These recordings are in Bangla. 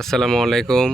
আসসালামু আলাইকুম।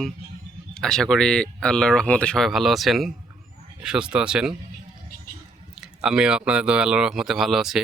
আশা করি আল্লাহর রহমতে সবাই ভালো আছেন, সুস্থ আছেন। আমিও আপনাদের দোয়া আল্লাহর রহমতে ভালো আছি।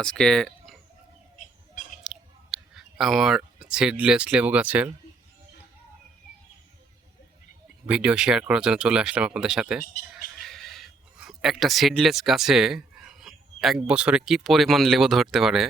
আজকে আমার সিডলেস লেবু গাছের ভিডিও শেয়ার করার জন্য চলে আসলাম আপনাদের সাথে। একটা সিডলেস গাছে এক বছরে কি পরিমাণ লেবু ধরতে পারে,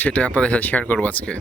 সেটা আপনাদের সাথে শেয়ার করব আজকে।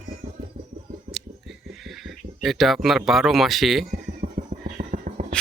এটা আপনার বারো মাসে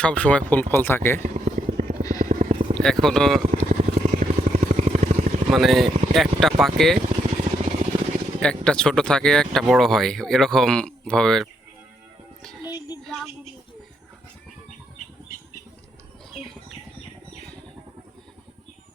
সব সময় ফুল ফল থাকে। এখনও মানে একটা পাকে, একটা ছোট থাকে, একটা বড় হয়, এরকম ভাবে।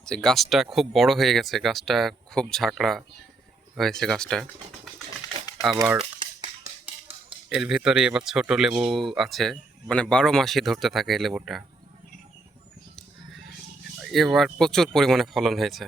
যে গাছটা খুব বড় হয়ে গেছে, গাছটা খুব ঝাঁকড়া হয়েছে গাছটা। আবার এর ভিতরে এবার ছোট লেবু আছে। মানে বারো মাসই ধরতে থাকে এই লেবুটা। এবার প্রচুর পরিমাণে ফলন হয়েছে।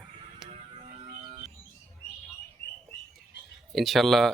ইনশাল্লাহ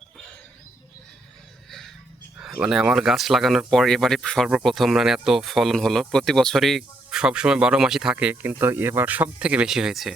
মানে আমার গাছ লাগানোর পর এবারই সর্বপ্রথম মানে এত ফলন হলো। প্রতি বছরই সবসময় বারো মাসই থাকে, কিন্তু এবার সব থেকে বেশি হয়েছে।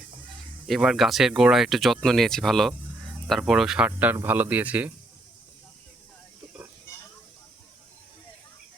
এবার গাছের গোড়া একটু যত্ন নিয়েছি ভালো, তারপরেও সারটার ভালো দিয়েছি।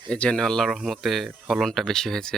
এই জন্য আল্লাহ রহমতে ফলনটা বেশি হয়েছে।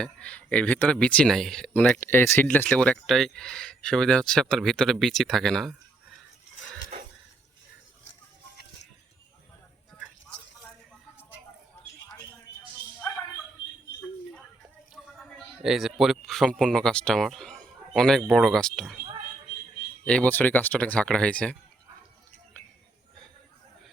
এর ভিতরে বিচি নাই। মানে এই সিডলেস লেবুর একটাই সুবিধা হচ্ছে আপনার ভিতরে বিচি থাকে না। এই যে পরিসম্পূর্ণ গাছটা আমার। অনেক বড় গাছটা। এই বছরই গাছটা অনেক ঝাঁকড়া হয়েছে।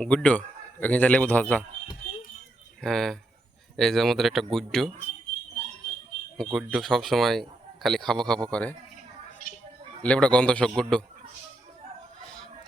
গুড্ডু, এখানে যা লেবু ধর, যা। হ্যাঁ। এই যে আমাদের একটা গুড্ডু। গুড্ডু সব সময় খালি খাব খাব করে। লেবুটা গন্ধ সব গুড্ডু।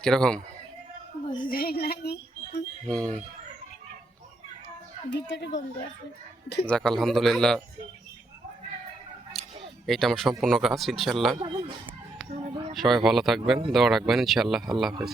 কীরকম? হুম। যাক আলহামদুলিল্লাহ। এইটা আমার সম্পূর্ণ কাজ ইনশাল্লাহ সবাই ভালো থাকবেন দোয়া রাখবেন ইনশাল্লাহ আল্লাহ হাফেজ।